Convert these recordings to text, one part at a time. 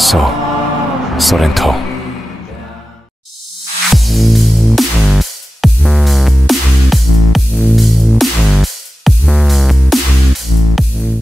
소 소렌토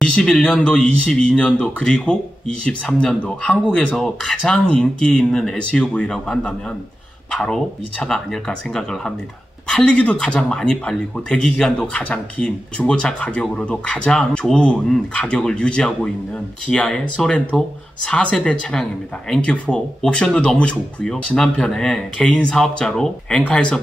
21년도, 22년도, 그리고 23년도 한국에서 가장 인기 있는 SUV라고 한다면 바로 이 차가 아닐까 생각을 합니다. 팔리기도 가장 많이 팔리고 대기 기간도 가장 긴 중고차 가격으로도 가장 좋은 가격을 유지하고 있는 기아의 소렌토 4세대 차량입니다. NQ4 옵션도 너무 좋고요. 지난 편에 개인 사업자로 엔카에서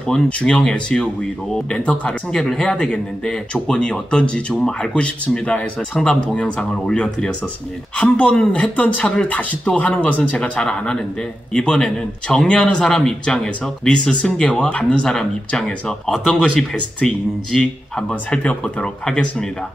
본 중형 SUV로 렌터카를 승계를 해야 되겠는데 조건이 어떤지 좀 알고 싶습니다 해서 상담 동영상을 올려드렸었습니다. 한 번 했던 차를 다시 또 하는 것은 제가 잘 안 하는데 이번에는 정리하는 사람 입장에서 리스 승계와 받는 사람 입장에서 중에서 어떤 것이 베스트인지 한번 살펴보도록 하겠습니다.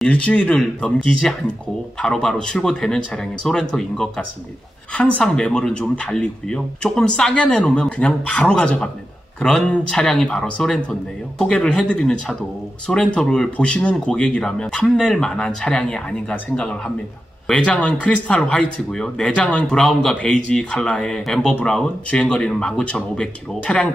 일주일을 넘기지 않고 바로바로 바로 출고되는 차량이 소렌토인 것 같습니다. 항상 매물은 좀 달리고요. 조금 싸게 내놓으면 그냥 바로 가져갑니다. 그런 차량이 바로 소렌토인데요. 소개를 해드리는 차도 소렌토를 보시는 고객이라면 탐낼 만한 차량이 아닌가 생각을 합니다. 외장은 crystal white고요. 내장은 브라운과 베이지 컬러의 amber brown, 주행거리는 19,500km, 차량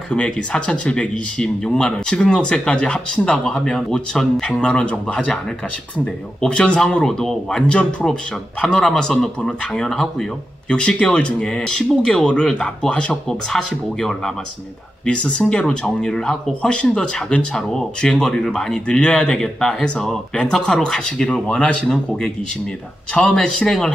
금액이 4,726만원, 취등록세까지 합친다고 하면 5,100만원 정도 하지 않을까 싶은데요. 옵션상으로도 완전 풀옵션, 파노라마 썬루프는 당연하고요. 60개월 중에 15개월을 납부하셨고 45개월 남았습니다. 리스 승계로 정리를 하고 훨씬 더 작은 차로 주행거리를 많이 늘려야 되겠다 해서 렌터카로 가시기를 원하시는 고객이십니다. 처음에 실행을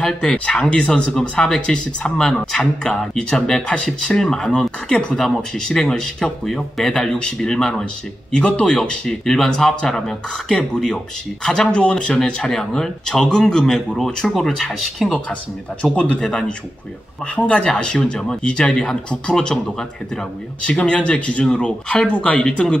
할 때 장기 선수금 473만원, 잔가 2187만원 크게 부담 없이 실행을 시켰고요. 매달 61만원씩. 이것도 역시 일반 사업자라면 크게 무리 없이 가장 좋은 옵션의 차량을 적은 금액으로 출고를 잘 시킨 것 같습니다. 조건도 대단히 좋고요. 한 가지 아쉬운 점은 이자율이 한 9% 정도가 되더라고요. 지금 현 현재 기준으로 할부가 1등급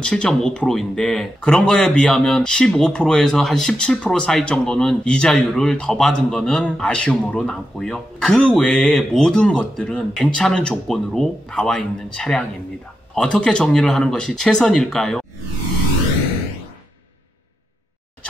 7.5%인데 그런 거에 비하면 15%에서 한 17% 사이 정도는 이자율을 더 받은 거는 아쉬움으로 남고요. 그 외에 모든 것들은 괜찮은 조건으로 나와 있는 차량입니다. 어떻게 정리를 하는 것이 최선일까요?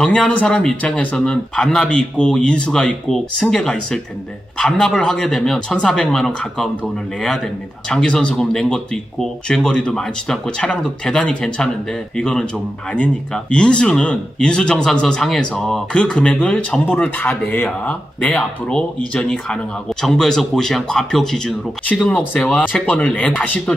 정리하는 사람 입장에서는 반납이 있고 인수가 있고 승계가 있을 텐데 반납을 하게 되면 1,400만 원 가까운 돈을 내야 됩니다. 장기 선수금 낸 것도 있고 주행거리도 많지도 않고 차량도 대단히 괜찮은데 이거는 좀 아니니까 인수는 인수정산서 상에서 그 금액을 전부를 다 내야 내 앞으로 이전이 가능하고 정부에서 고시한 과표 기준으로 취등록세와 채권을 내 다시 또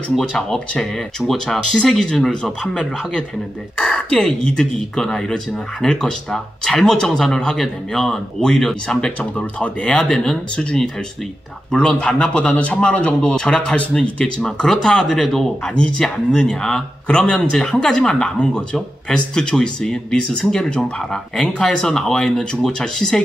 중고차 업체에 중고차 시세 기준으로 판매를 하게 되는데 크게 이득이 있거나 이러지는 않을 것이다. 잘못 정산을 하게 되면 오히려 2, 300 정도를 더 내야 되는 수준이 될 수도 있다. 물론 반납보다는 천만 원 정도 절약할 수는 있겠지만 그렇다 하더라도 아니지 않느냐. 그러면 이제 한 가지만 남은 거죠. best choice인 리스 승계를 좀 봐라. 엔카에서 나와 있는 중고차 시세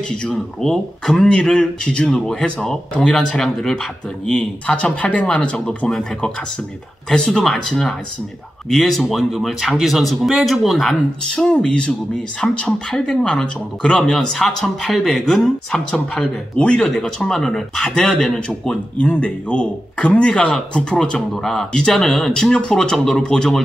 기준으로 금리를 기준으로 해서 동일한 차량들을 봤더니 4,800만 원 정도 보면 될 것 같습니다. 대수도 많지는 않습니다. 미회수 원금을 장기 선수금 빼주고 난 순미수금이 3,800만 원 정도. 그러면 4,800은 3,800. 오히려 내가 1,000만 원을 받아야 되는 조건인데요. 금리가 9% 정도라 이자는 16% 정도로 보정을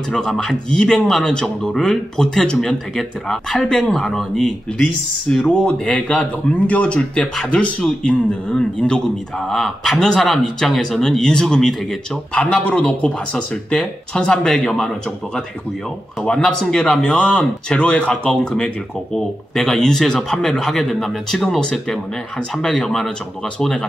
들어가면 한 200만 원 정도를 보태주면 되겠더라. 800만 원이 리스로 내가 넘겨줄 때 받을 수 있는 인도금이다. 받는 사람 입장에서는 인수금이 되겠죠. 반납으로 놓고 봤었을 때 1,300여만 원 정도가 되고요. 완납 승계라면 제로에 가까운 금액일 거고 내가 인수해서 판매를 하게 된다면 취등록세 때문에 한 300여만 원 정도가 손해가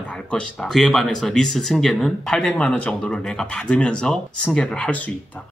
날 것이다. 그에 반해서 리스 승계는 800만 원 정도를 내가 받으면서 승계를 할 수 있다.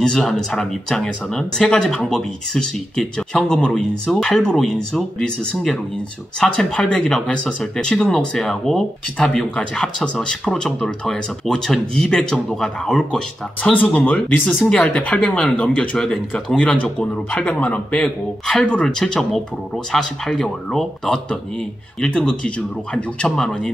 인수하는 사람 입장에서는 세 가지 방법이 있을 수 있겠죠. 현금으로 인수, 할부로 인수, 리스 승계로 인수. 4,800이라고 했었을 때 취등록세하고 기타 비용까지 합쳐서 10% 정도를 더해서 5,200 정도가 나올 것이다. 선수금을 리스 승계할 때 800만 원 넘겨줘야 되니까 동일한 조건으로 800만 원 빼고 할부를 7.5%로 48개월로 넣었더니 1등급 기준으로 한 6천만 원이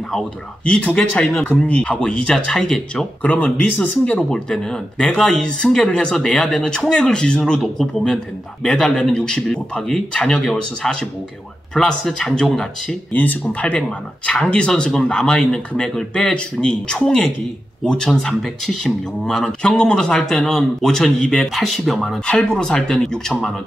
나오더라. 이 두 개 차이는 금리하고 이자 차이겠죠. 그러면 리스 승계로 볼 때는 내가 이 승계를 해서 내야 되는 총액을 기준으로 놓고 보면 된다. 매달 내는 61 곱하기 잔여 개월수 45개월. 플러스 잔존 가치 인수금 800만 원. 장기 선수금 남아 있는 금액을 빼주니 총액이 5,376만 원. 현금으로 살 때는 5,280여만 원. 할부로 살 때는 6천만 원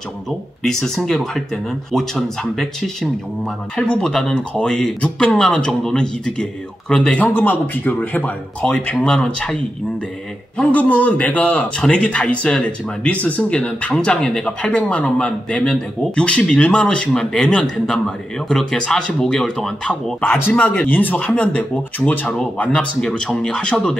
정도. 리스 승계로 할 때는 5,376만 원. 할부보다는 거의 600만 원 정도는 이득이에요. 그런데 현금하고 비교를 해봐요. 거의 100만 원 차이인데 현금은 내가 전액이 다 있어야 되지만 리스 승계는 당장에 내가 800만 원만 내면 되고 61만 원씩만 내면 된단 말이에요. 그렇게 45개월 동안 타고 마지막에 인수하면 되고 중고차로 완납 승계로 정리하셔도 되고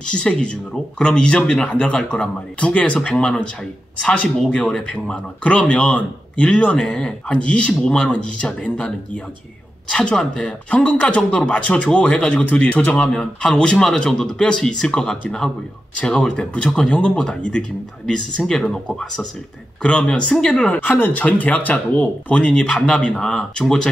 시세 기준으로 그러면 이전비는 안 들어갈 거란 말이에요. 두 개에서 100만 원 차이. 45개월에 100만 원. 그러면 1년에 한 25만 원 이자 낸다는 이야기예요. 차주한테 현금가 정도로 맞춰줘 해가지고 둘이 조정하면 한 50만 원 정도도 뺄 수 있을 것 같기는 하고요. 제가 볼 때 무조건 현금보다 이득입니다. 리스 승계를 놓고 봤었을 때. 그러면 승계를 하는 전 계약자도 본인이 반납이나 중고차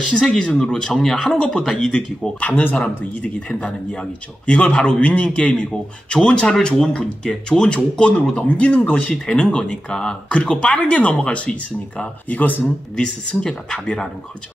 시세 기준으로 정리하는 것보다 이득이고 받는 사람도 이득이 된다는 이야기죠. 이걸 바로 윈닝 게임이고 좋은 차를 좋은 분께 좋은 조건으로 넘기는 것이 되는 거니까 그리고 빠르게 넘어갈 수 있으니까 이것은 리스 승계가 답이라는 거죠.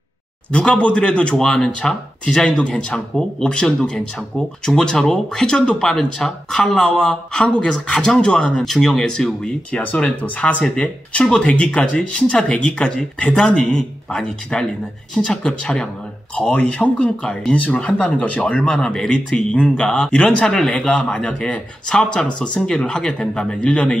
누가 보더라도 좋아하는 차, 디자인도 괜찮고 옵션도 괜찮고 중고차로 회전도 빠른 차, 칼라와 한국에서 가장 좋아하는 중형 SUV 기아 소렌토 4세대 출고 대기까지 신차 대기까지 대단히 많이 기다리는 신차급 차량을 거의 현금가에 인수를 한다는 것이 얼마나 메리트인가 이런 차를 내가 만약에 사업자로서 승계를 하게 된다면 1년에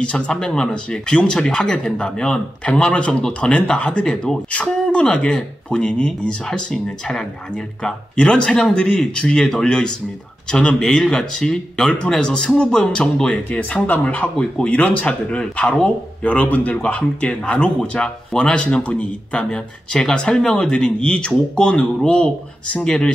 2,300만 원씩 비용 처리하게 된다면 100만 원 정도 더 낸다 하더라도 충분하게 본인이 인수할 수 있는 차량이 아닐까 이런 차량들이 주위에 널려 있습니다. 저는 매일같이 10분에서 20분 정도에게 상담을 하고 있고 이런 차들을 바로 여러분들과 함께 나누고자 원하시는 분이 있다면 제가 설명을 드린 이 조건으로 승계를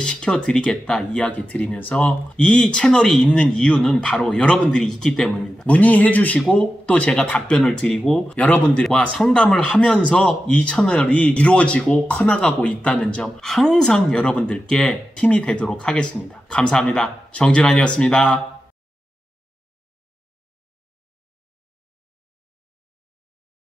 시켜드리겠다 이야기 드리면서 이 채널이 있는 이유는 바로 여러분들이 있기 때문입니다. 문의해 주시고 또 제가 답변을 드리고 여러분들과 상담을 하면서 이 채널이 이루어지고 커나가고 있다는 점 항상 여러분들께 힘이 되도록 하겠습니다. 감사합니다. 정진환이었습니다.